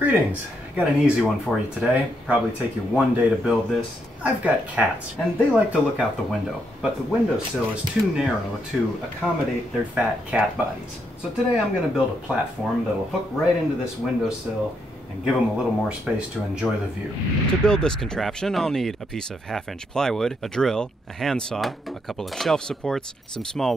Greetings! I got an easy one for you today. Probably take you one day to build this. I've got cats, and they like to look out the window, but the windowsill is too narrow to accommodate their fat cat bodies. So today I'm going to build a platform that'll hook right into this windowsill and give them a little more space to enjoy the view. To build this contraption, I'll need a piece of half-inch plywood, a drill, a handsaw, a couple of shelf supports, some small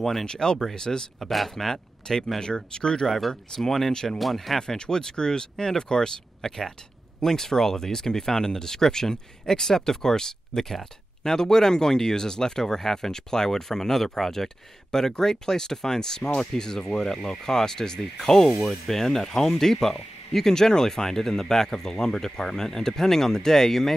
1-inch L braces, a bath mat, tape measure, screwdriver, some 1-inch and 1 half-inch wood screws, and of course, a cat. Links for all of these can be found in the description, except of course, the cat. Now the wood I'm going to use is leftover half-inch plywood from another project, but a great place to find smaller pieces of wood at low cost is the cull wood bin at Home Depot. You can generally find it in the back of the lumber department, and depending on the day, you may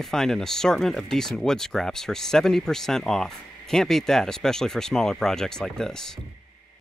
find an assortment of decent wood scraps for 70% off. Can't beat that, especially for smaller projects like this.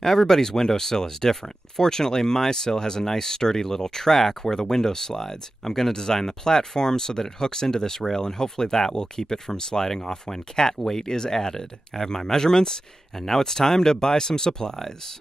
Everybody's windowsill is different. Fortunately, my sill has a nice sturdy little track where the window slides. I'm going to design the platform so that it hooks into this rail and hopefully that will keep it from sliding off when cat weight is added. I have my measurements, and now it's time to buy some supplies.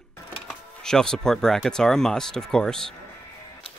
Shelf support brackets are a must, of course.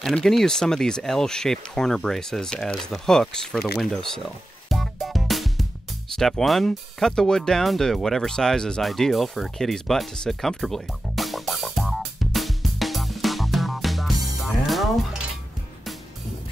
And I'm going to use some of these L-shaped corner braces as the hooks for the windowsill. Step one, cut the wood down to whatever size is ideal for a Kitty's butt to sit comfortably. Now,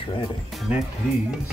try to connect these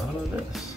of this.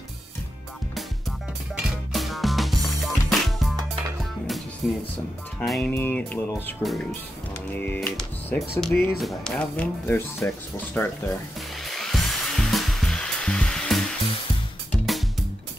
I just need some tiny little screws. I'll need six of these if I have them. There's six, we'll start there.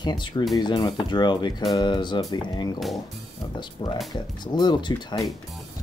Can't screw these in with the drill because of the angle of this bracket. It's a little too tight.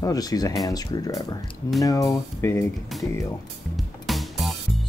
I'll just use a hand screwdriver. No big deal.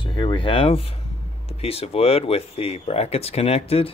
So here we have the piece of wood with the brackets connected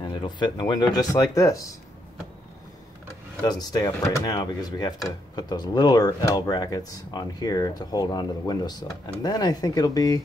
and it'll fit in the window just like this. It doesn't stay up right now because we have to put those littler L brackets on here to hold onto the windowsill. And then I think it'll be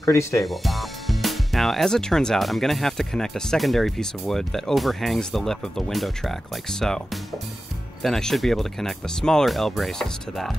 pretty stable. Now, as it turns out, I'm going to have to connect a secondary piece of wood that overhangs the lip of the window track, like so. Then I should be able to connect the smaller L braces to that.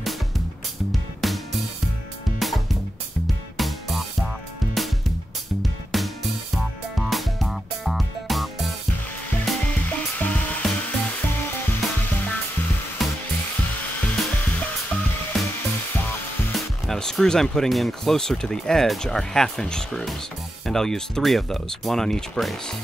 Now the screws I'm putting in closer to the edge are half inch screws, and I'll use three of those, one on each brace.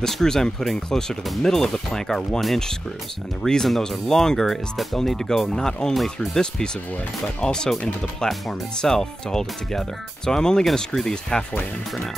The screws I'm putting closer to the middle of the plank are one inch screws, and the reason those are longer is that they'll need to go not only through this piece of wood, but also into the platform itself to hold it together. So I'm only going to screw these halfway in for now.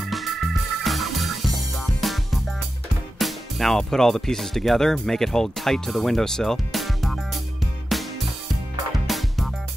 Now I'll put all the pieces together, make it hold tight to the windowsill,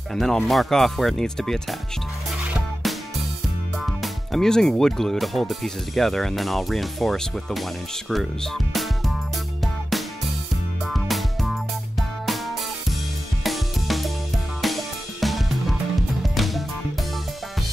and then I'll mark off where it needs to be attached. I'm using wood glue to hold the pieces together and then I'll reinforce with the 1 inch screws.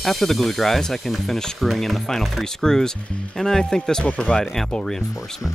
After the glue dries, I can finish screwing in the final three screws, and I think this will provide ample reinforcement.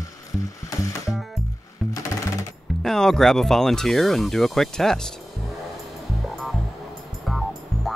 Now I'll grab a volunteer and do a quick test.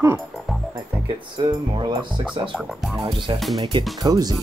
Hmm, I think it's uh, more or less successful. Now I just have to make it cozy.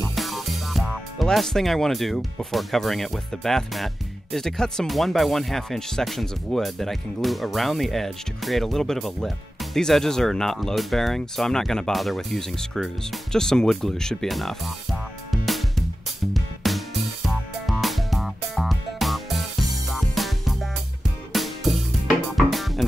The last thing I want to do, before covering it with the bath mat, is to cut some 1 by 1 half inch sections of wood that I can glue around the edge to create a little bit of a lip. These edges are not load bearing, so I'm not going to bother with using screws. Just some wood glue should be enough.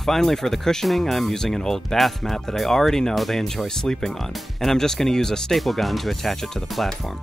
Finally for the cushioning, I'm using an old bath mat that I already know they enjoy sleeping on, and I'm just going to use a staple gun to attach it to the platform.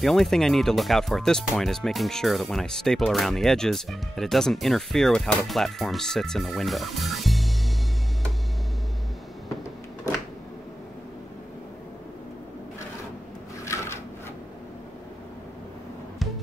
The only thing I need to look out for at this point is making sure that when I staple around the edges, that it doesn't interfere with how the platform sits in the window.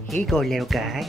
Here you go, little guy.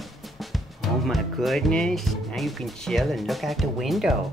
Oh my goodness. Now you can chill and look out the window.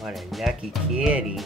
What a lucky kitty.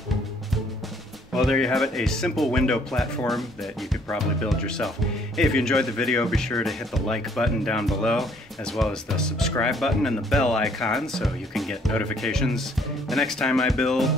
Well, there you have it, a simple window platform that you could probably build yourself. Hey, if you enjoyed the video, be sure to hit the like button down below, as well as the subscribe button and the bell icon so you can get notifications the next time I build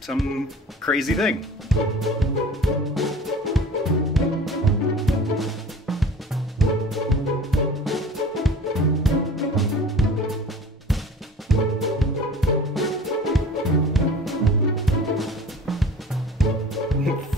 some crazy thing.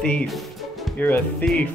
Thief. You're a thief.